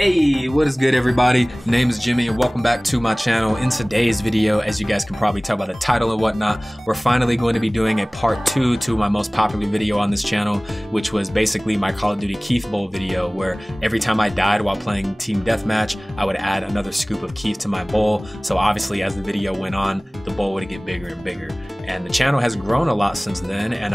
Hey, what is good everybody? Name is Jimmy and welcome back to my channel. In today's video, as you guys can probably tell by the title and whatnot, we're finally going to be doing a part two to my most popular video on this channel, which was basically my Call of Duty keef Bowl video, where every time I died while playing Team Deathmatch, I would add another scoop of keef to my bowl. So obviously as the video went on, the bowl would get bigger and bigger. And the channel has grown a lot since then, and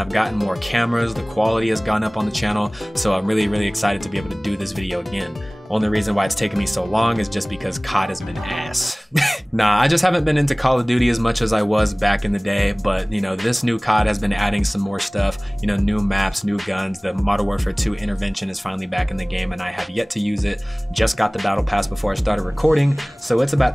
I've gotten more cameras, the quality has gone up on the channel, so I'm really, really excited to be able to do this video again. Only reason why it's taken me so long is just because COD has been ass. nah, I just haven't been into Call of Duty as much as I was back in the day, but you know, this new COD has been adding some more stuff, you know, new maps, new guns. The Modern Warfare 2 intervention is finally back in the game and I have yet to use it. Just got the battle pass before I started recording, so it's about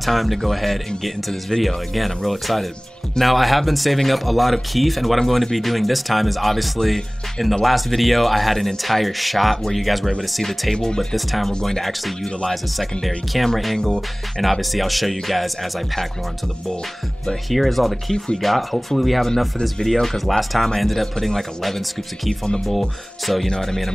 time to go ahead and get into this video. Again, I'm real excited. Now, I have been saving up a lot of keef and what I'm going to be doing this time is obviously, in the last video, I had an entire shot where you guys were able to see the table, but this time we're going to actually utilize a secondary camera angle, and obviously I'll show you guys as I pack more into the bowl. But here is all the keef we got. Hopefully we have enough for this video, because last time I ended up putting like 11 scoops of keef on the bowl, so you know what I mean, I'm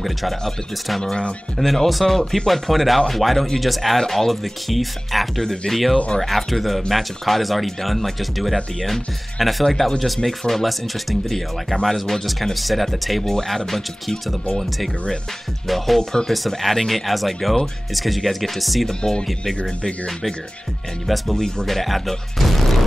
gonna try to up it this time around. And then also, people had pointed out, why don't you just add all of the keef after the video, or after the match of COD is already done, like just do it at the end? And I feel like that would just make for a less interesting video. Like I might as well just kind of sit at the table, add a bunch of keef to the bowl and take a rip. The whole purpose of adding it as I go is because you guys get to see the bowl get bigger and bigger and bigger. And you best believe we're gonna add the,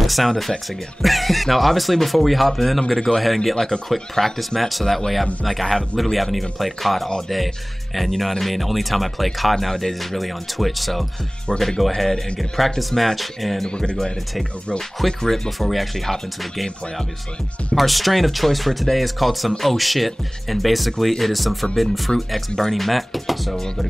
the sound effects again. now, obviously before we hop in, I'm gonna go ahead and get like a quick practice match. So that way I'm like, I have literally haven't even played COD all day. And you know what I mean? The only time I play COD nowadays is really on Twitch. So we're gonna go ahead and get a practice match and we're gonna go ahead and take a real quick rip before we actually hop into the gameplay, obviously. Our strain of choice for today is called some Oh Shit. And basically it is some Forbidden Fruit X Bernie Mac. So we're gonna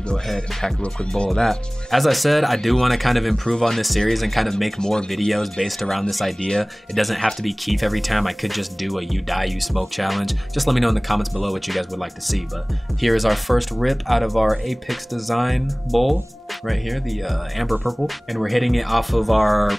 go ahead and pack a real quick bowl of that. As I said, I do wanna kind of improve on this series and kind of make more videos based around this idea. It doesn't have to be keef every time. I could just do a you die, you smoke challenge. Just let me know in the comments below what you guys would like to see. But here is our first rip out of our Apex Design bowl right here, the uh, amber purple, and we're hitting it off of our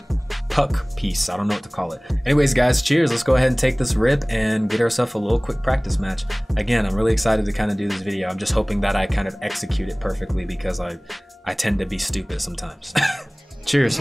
puck piece. I don't know what to call it. Anyways, guys, cheers. Let's go ahead and take this rip and get ourselves a little quick practice match. Again, I'm really excited to kind of do this video. I'm just hoping that I kind of execute it perfectly because I, I tend to be stupid sometimes. cheers.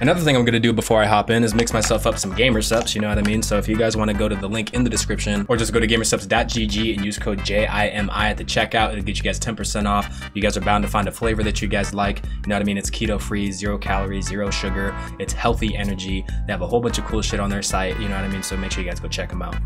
Another thing I'm gonna do before I hop in is mix myself up some GamerSupps, you know what I mean? So if you guys wanna go to the link in the description or just go to gamersupps.gg and use code JIMI at the checkout, it'll get you guys 10% off. You guys are bound to find a flavor that you guys like. You know what I mean? It's keto free, zero calories, zero sugar. It's healthy energy. They have a whole bunch of cool shit on their site, you know what I mean? So make sure you guys go check them out.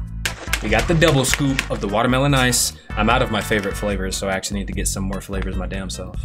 We got the double scoop of the watermelon ice. I'm out of my favorite flavors, so I actually need to get some more flavors my damn self.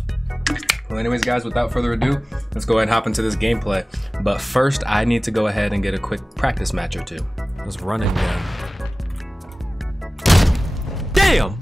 Well, anyways, guys, without further ado, let's go ahead and hop into this gameplay. But first, I need to go ahead and get a quick practice match or two. Let's run it down. Damn!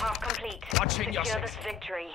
Half complete. Watching your Secure this victory.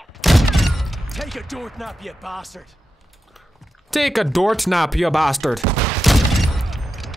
Take a door nap, you bastard. Take a dort nap, you bastard.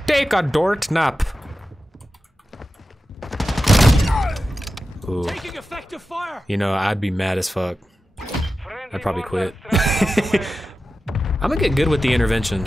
Take a dort nap. Ooh. Taking effective fire. You know, I'd be mad as fuck. I'd probably quit. I'm gonna get good with the intervention.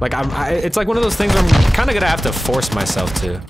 Like I'm, I, it's like one of those things where I'm kind of gonna have to force myself to.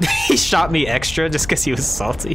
he shot me extra just because he was salty.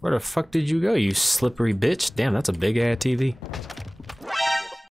Where the fuck did you go, you slippery bitch? Damn, that's a big ass TV.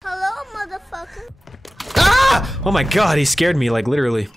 Hello, motherfucker. Ah! Oh my god, he scared me, like literally.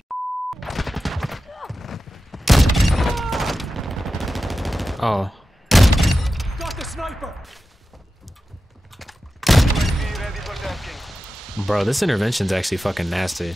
Oh. Got the sniper. Bro, this intervention's actually fucking nasty.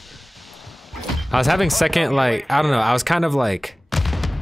I was having second, like, I don't know, I was kind of like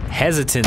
hesitant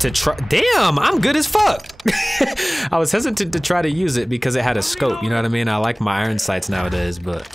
to try. Damn, I'm good as fuck. I was hesitant to try to use it because it had a scope, you know what I mean? I like my iron sights nowadays, but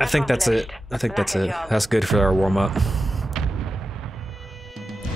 I think that's it. I think that's it. That's good for our warm up.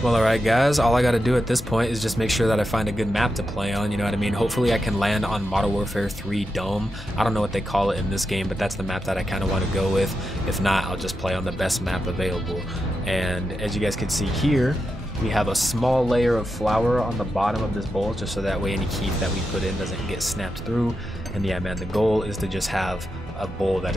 Well, alright guys, all I gotta do at this point is just make sure that I find a good map to play on, you know what I mean? Hopefully I can land on Modern Warfare 3 Dome. I don't know what they call it in this game, but that's the map that I kind of want to go with. If not, I'll just play on the best map available. And as you guys can see here, we have a small layer of flour on the bottom of this bowl just so that way any heat that we put in doesn't get snapped through. And yeah, man, the goal is to just have a bowl that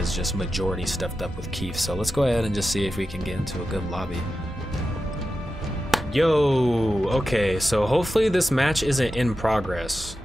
is just majority stuffed up with keef. So let's go ahead and just see if we can get into a good lobby. Yo, okay, so hopefully this match isn't in progress.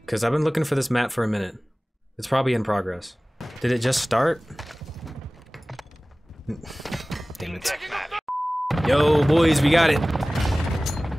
Because I've been looking for this map for a minute. It's probably in progress. Did it just start? Damn it. Yo, boys, we got it.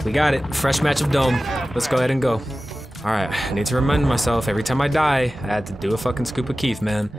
We got it. Fresh match of Dome. Let's go ahead and go. Alright, I need to remind myself every time I die, I had to do a fucking scoop of keef, man.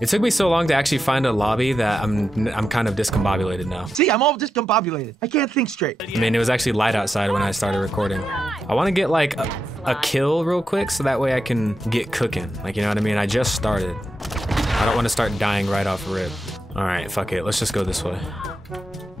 It took me so long to actually find a lobby that I'm I'm kind of discombobulated now. See, I'm all discombobulated. I can't think straight. I mean, it was actually light outside when I started recording. I want to get like a, a kill real quick so that way I can get cooking. Like, you know what I mean? I just started. I don't want to start dying right off the rip. All right, fuck it. Let's just go this way.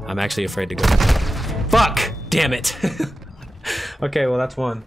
I'm actually afraid to go. Fuck! Damn it. okay, well, that's one.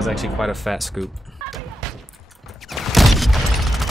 Was actually quite a fat scoop.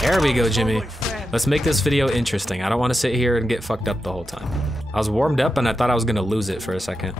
There we go, Jimmy. Let's make this video interesting. I don't want to sit here and get fucked up the whole time. I was warmed up and I thought I was gonna lose it for a second.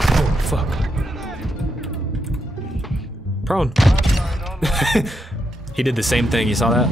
Oh, fuck. Prone. he did the same thing, you saw that?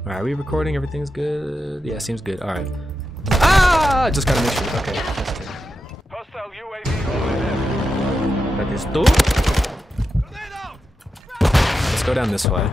Alright, are we recording? Everything's good? Yeah, seems good. Alright. Ah! Just gotta make sure. Okay. Is two. Let's go down this way.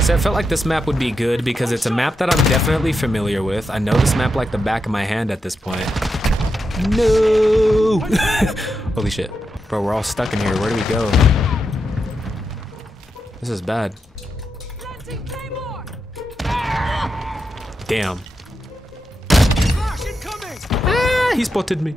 See, I felt like this map would be good because it's a map that I'm definitely familiar with. I know this map like the back of my hand at this point. No! Holy shit. Bro, we're all stuck in here. Where do we go? This is bad. Damn. Ah, he spotted me.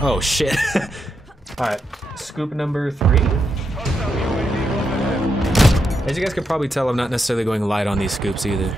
Oh shit. Alright, scoop number three. Hostile UAV overhead. As you guys could probably tell, I'm not necessarily going light on these scoops either.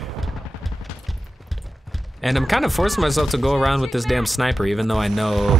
And I'm kind of forcing myself to go around with this damn sniper, even though I know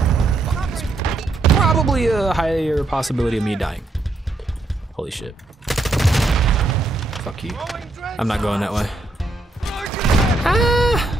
probably a higher possibility of me dying. Holy shit. Fuck you. I'm not going that way. Ah!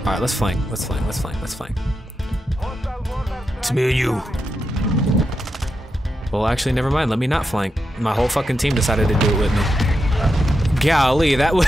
Alright, let's flank. Let's flank. Let's flank. Let's flank. Hostile mortar It's me and you. Well, actually, never mind. Let me not flank. My whole fucking team decided to do it with me. Golly, that was...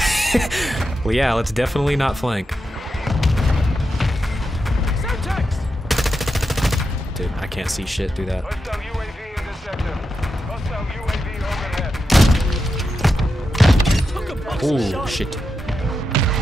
well, yeah, let's definitely not flank. Dude, I can't see shit through that. Hostile UAV in the sector. Hostile UAV overhead. Took a bunch Oh, shit.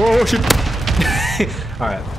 Oh, shit. Alright.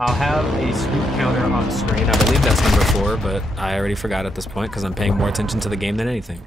I'll have a scoop counter on the screen. I believe that's number four, but I already forgot at this point because I'm paying more attention to the game than anything.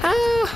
Ah.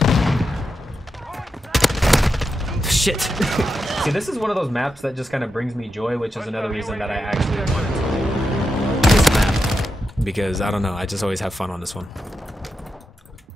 Shit. See, this is one of those maps that just kind of brings me joy, which is another reason that I actually wanted to this map. Because, I don't know, I just always have fun on this one.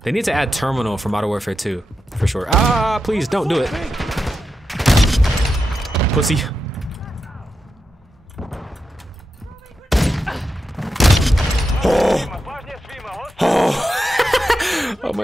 They need to add Terminal for Modern Warfare 2, for sure. Ah, please, don't do it. Pussy.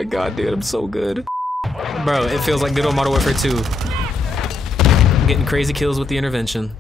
God, dude, I'm so good. Bro, it feels like good old Modern Warfare 2. Getting crazy kills with the intervention.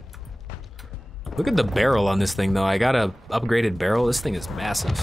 Look at the barrel on this thing, though. I got a upgraded barrel. This thing is massive.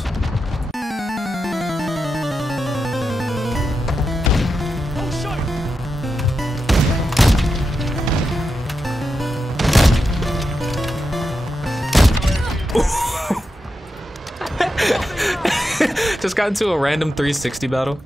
Just got into a random 360 battle.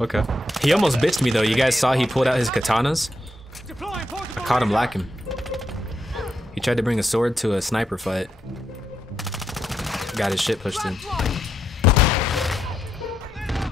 Okay. He almost bitched me, though. You guys saw he pulled out his katanas? I Caught him radar. lacking. He tried to bring a sword to a sniper fight. Got his shit pushed in.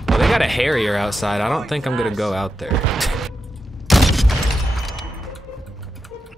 Well, they got a Harrier outside. I don't think I'm gonna go out there.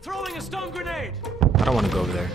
Throwing a stun grenade! I don't want to go over there.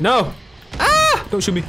No! Ah! Don't shoot me.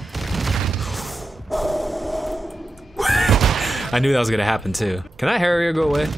I knew that was gonna happen too. Can that Harrier go away?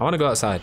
I wanna go outside.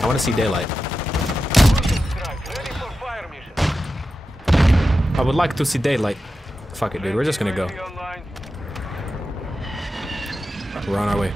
I wanna see daylight. Strike. Ready for fire mission. I would like to see daylight. Fuck it, dude. We're just gonna go. We're on our way.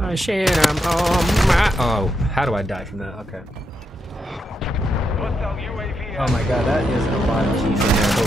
I shit, I'm on my. Oh, how do I die from that? Okay. Oh my god, that is a lot of keys in there.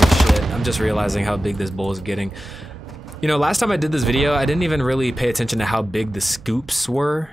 Holy shit. I'm just realizing how big this bowl is getting. You know, last time I did this video, I didn't even really pay attention to how big the scoops were.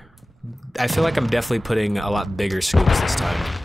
I feel like I'm definitely putting a lot bigger scoops this time.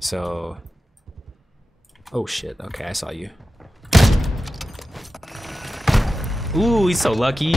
So. Oh shit. Okay, I saw you. Ooh, he's so lucky.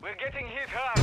We're getting hit hard.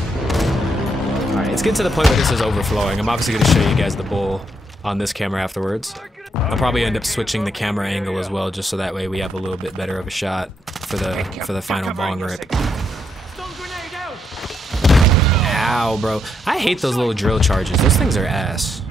Alright, let's get to the point where this is overflowing. I'm obviously going to show you guys the bowl on this camera afterwards. I'll probably end up switching the camera angle as well, just so that way we have a little bit better of a shot for the for the final bong rip. Stun grenade out! Ow, bro. I hate those little drill charges. Those things are ass.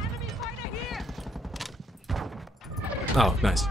Oh, nice.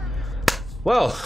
Well,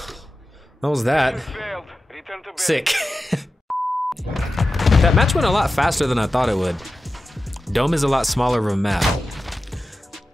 that was that. Failed. Return to base. Sick. that match went a lot faster than I thought it would. Dome is a lot smaller of a map.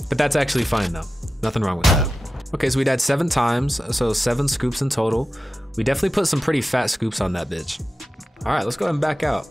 But that's actually fine though. Nothing wrong with that. Okay, so we died seven times, so seven scoops in total. We definitely put some pretty fat scoops on that bitch. All right, let's go ahead and back out.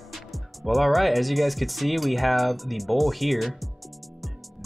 Well, all right, as you guys can see, we have the bowl here.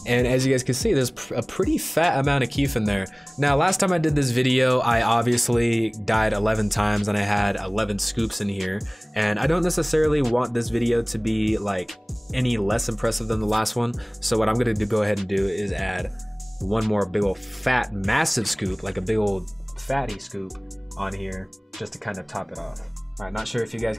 And as you guys can see, there's a pretty fat amount of keef in there. Now, last time I did this video, I obviously died 11 times and I had 11 scoops in here. And I don't necessarily want this video to be like any less impressive than the last one. So what I'm gonna do, go ahead and do is add one more big old fat, massive scoop, like a big old fatty scoop on here, just to kind of top it off. All right, not sure if you guys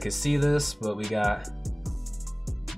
can see this, but we got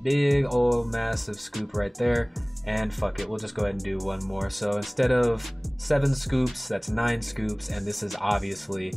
big old massive scoop right there and fuck it we'll just go ahead and do one more. So instead of seven scoops that's nine scoops and this is obviously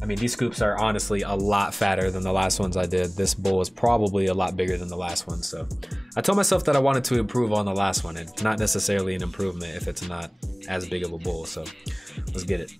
I mean these scoops are honestly a lot fatter than the last ones I did. This bowl is probably a lot bigger than the last one so. I told myself that I wanted to improve on the last one and not necessarily an improvement if it's not as big of a bowl so let's get it.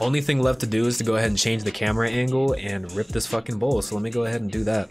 Only thing left to do is to go ahead and change the camera angle and rip this fucking bowl so let me go ahead and do that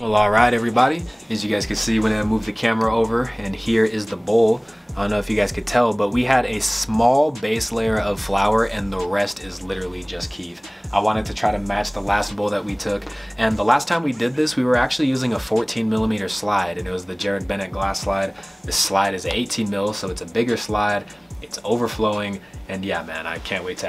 well, all right, everybody. As you guys can see when I move the camera over, and here is the bowl. I don't know if you guys could tell, but we had a small base layer of flour and the rest is literally just keef. I wanted to try to match the last bowl that we took. And the last time we did this, we were actually using a 14 millimeter slide and it was the Jared Bennett glass slide. This slide is 18 mil, so it's a bigger slide. It's overflowing. And yeah, man, I can't wait to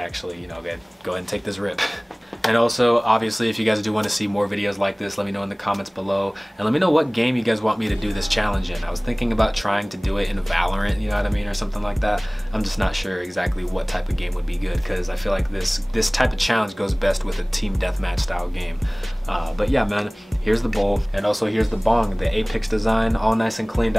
actually, you know, get, go ahead and take this rip. And also, obviously, if you guys do want to see more videos like this, let me know in the comments below. And let me know what game you guys want me to do this challenge in. I was thinking about trying to do it in Valorant, you know what I mean, or something like that. I'm just not sure exactly what type of game would be good because I feel like this this type of challenge goes best with a team deathmatch style game. Uh, but yeah, man, here's the bowl. And also here's the bong, the Apex design, all nice and cleaned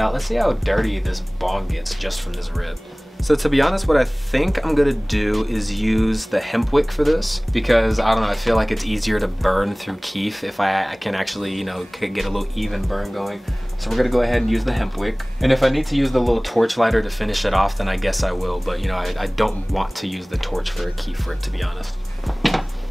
out. Let's see how dirty this bong gets just from this rib. So to be honest, what I think I'm gonna do is use the hemp wick for this because I don't know, I feel like it's easier to burn through keef if I, I can actually, you know, get a little even burn going. So we're gonna go ahead and use the hemp wick. And if I need to use the little torch lighter to finish it off, then I guess I will. But you know, I, I don't want to use the torch for a keef rip, to be honest.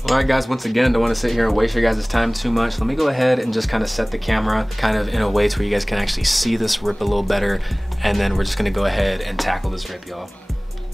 All right, guys, once again, don't want to sit here and waste your guys' time too much. Let me go ahead and just kind of set the camera kind of in a way to where you guys can actually see this rip a little better. And then we're just to go ahead and tackle this rip, y'all.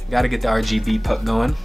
Got to get the RGB puck going.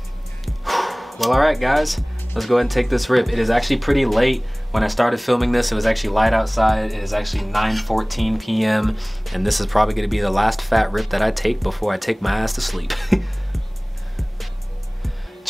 Well, all right, guys, let's go ahead and take this rip. It is actually pretty late. When I started filming this, it was actually light outside. It is actually 9.14 p.m. And this is probably to be the last fat rip that I take before I take my ass to sleep.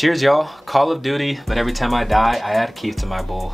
Cheers, y'all. Call of Duty, but every time I die, I add keef to my bowl.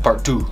Part two.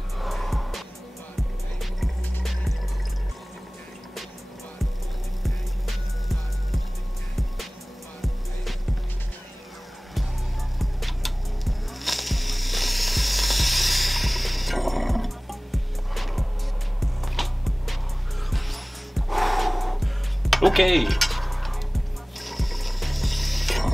Okay.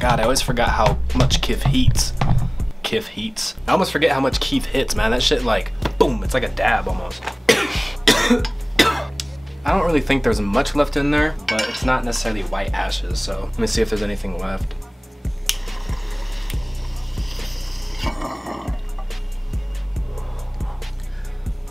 God, I always forgot how much Kif heats. Kif heats. I almost forget how much keef hits, man. That shit like, boom, it's like a dab almost. I don't really think there's much left in there, but it's not necessarily white ashes. So let me see if there's anything left.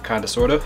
Kinda, sorta.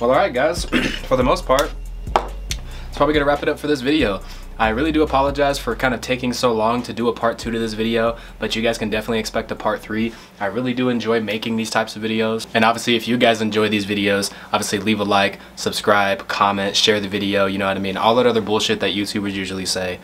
Well, alright guys, for the most part, it's probably gonna wrap it up for this video. I really do apologize for kind of taking so long to do a part two to this video, but you guys can definitely expect a part three. I really do enjoy making these types of videos. And obviously if you guys enjoy these videos, obviously leave a like, subscribe, comment, share the video, you know what I mean? All that other bullshit that YouTubers usually say.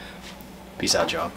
Peace out, y'all.